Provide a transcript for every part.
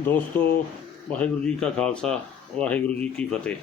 ਦੋਸਤੋ, ਵਾਹਿਗੁਰੂ ਜੀ ਕਾ ਖਾਲਸਾ, ਵਾਹਿਗੁਰੂ ਜੀ ਕੀ ਫਤਿਹ।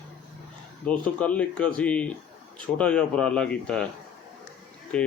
ਦੋਸਤੋ, ਕੱਲ ਇੱਕ ਅਸੀਂ ਛੋਟਾ ਜਿਹਾ ਉਪਰਾਲਾ ਕੀਤਾ ਕਿ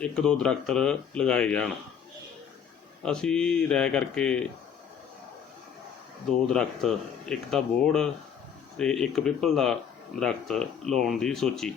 ਇੱਕ ਦੋ ਦਰਖਤ ਲਗਾਏ ਜਾਣ। ਅਸੀਂ ਰਾਇ ਕਰਕੇ ਦੋ ਦਰਖਤ, ਇੱਕ ਤਾਂ ਬੋੜ ਤੇ ਇੱਕ ਪਿੱਪਲ ਦਾ ਦਰਖਤ ਲਾਉਣ ਦੀ ਸੋਚੀ।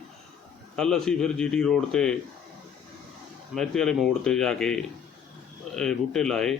ਕੱਲ ਅਸੀਂ ਫਿਰ ਜੀਟੀ ਰੋਡ ਤੇ, ਮਹਿਤੇ ਵਾਲੇ ਮੋੜ ਤੇ ਜਾ ਕੇ ਬੂਟੇ ਲਾਏ।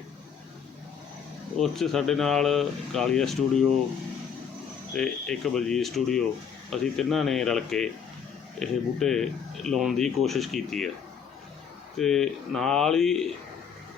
ਉਸ 'ਚ ਸਾਡੇ ਨਾਲ ਕਾਲੀਆ ਸਟੂਡੀਓ ਅਤੇ ਇੱਕ ਬਲਜੀਤ ਸਟੂਡੀਓ, ਅਸੀਂ ਤਿੰਨਾਂ ਨੇ ਰਲ ਕੇ ਇਹ ਬੂਟੇ ਲਾਉਣ ਦੀ ਕੋਸ਼ਿਸ਼ ਕੀਤੀ ਹੈ। ਅਤੇ ਨਾਲ ਹੀ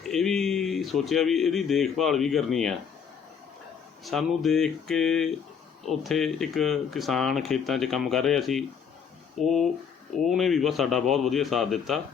ਇਹ ਵੀ ਸੋਚਿਆ ਵੀ ਇਹਦੀ ਦੇਖਭਾਲ ਵੀ ਕਰਨੀ ਆ। ਸਾਨੂੰ ਦੇਖ ਕੇ ਉੱਥੇ ਇੱਕ ਕਿਸਾਨ ਖੇਤਾਂ 'ਚ ਕੰਮ ਕਰ ਰਿਹਾ ਸੀ। ਉਹ, ਉਹਨੇ ਵੀ ਬਸ ਸਾਡਾ ਬਹੁਤ ਵਧੀਆ ਸਾਥ ਦਿੱਤਾ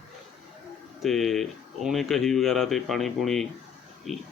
ਤੇ ਉਹਨੇ ਕਹੀ ਵਗੈਰਾ ਤੇ ਪਾਣੀ ਪੂਣੀ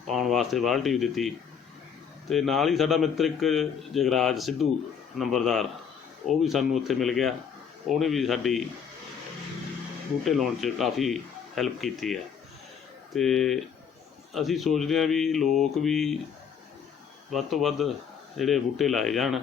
ਪਾਉਣ ਵਾਸਤੇ ਬਾਲਟੀ ਵੀ ਦਿੱਤੀ। ਤੇ ਨਾਲ ਹੀ ਸਾਡਾ ਮਿੱਤਰ ਇੱਕ ਜਗਰਾਜ ਸਿੱਧੂ ਨੰਬਰਦਾਰ, ਉਹ ਵੀ ਸਾਨੂੰ ਉੱਥੇ ਮਿਲ ਗਿਆ। ਉਹਨੇ ਵੀ ਸਾਡੀ ਬੂਟੇ ਲਾਉਣ 'ਚ ਕਾਫੀ ਹੈਲਪ ਕੀਤੀ ਹੈ। ਤੇ ਅਸੀਂ ਸੋਚਦੇ ਹਾਂ ਵੀ ਲੋਕ ਵੀ ਵੱਧ ਤੋਂ ਵੱਧ ਜਿਹੜੇ ਬੂਟੇ ਲਾਏ ਜਾਣ,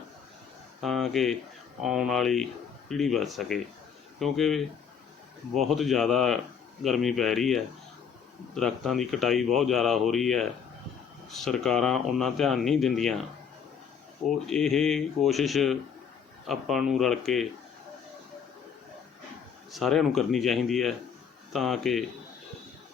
ਤਾਂ ਕਿ ਆਉਣ ਵਾਲੀ ਪੀੜ੍ਹੀ ਬਚ ਸਕੇ। ਕਿਉਂਕਿ ਬਹੁਤ ਜ਼ਿਆਦਾ ਗਰਮੀ ਪੈ ਰਹੀ ਹੈ। ਦਰਖਤਾਂ ਦੀ ਕਟਾਈ ਬਹੁਤ ਜ਼ਿਆਦਾ ਹੋ ਰਹੀ ਹੈ। ਸਰਕਾਰਾਂ ਉਹਨਾਂ ਧਿਆਨ ਨਹੀਂ ਦਿੰਦੀਆਂ। ਉਹ ਇਹ ਕੋਸ਼ਿਸ਼ ਆਪਾਂ ਨੂੰ ਰਲ ਕੇ ਸਾਰਿਆਂ ਨੂੰ ਕਰਨੀ ਚਾਹੀਦੀ ਹੈ ਤਾਂ ਕਿ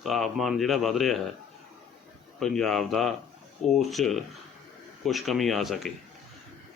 ਤਾਪਮਾਨ ਜਿਹੜਾ ਵੱਧ ਰਿਹਾ ਹੈ, ਪੰਜਾਬ ਦਾ ਉਸ 'ਚ ਕੁਛ ਕਮੀ ਆ ਸਕੇ।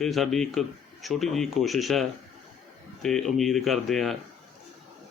ਇਹ ਸਾਡੀ ਇੱਕ ਛੋਟੀ ਜਿਹੀ ਕੋਸ਼ਿਸ਼ ਹੈ ਤੇ ਉਮੀਦ ਕਰਦੇ ਹਾਂ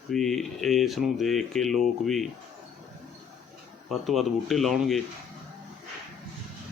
ਵੀ ਇਸ ਨੂੰ ਦੇਖ ਕੇ ਲੋਕ ਵੀ ਵੱਧ ਤੋਂ ਵੱਧ ਬੂਟੇ ਲਾਉਣਗੇ।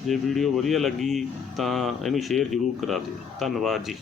ਜੇ ਵੀਡੀਓ ਵਧੀਆ ਲੱਗੀ ਤਾਂ ਇਹਨੂੰ ਸ਼ੇਅਰ ਜ਼ਰੂਰ ਕਰਾ ਦਿਓ। ਧੰਨਵਾਦ ਜੀ।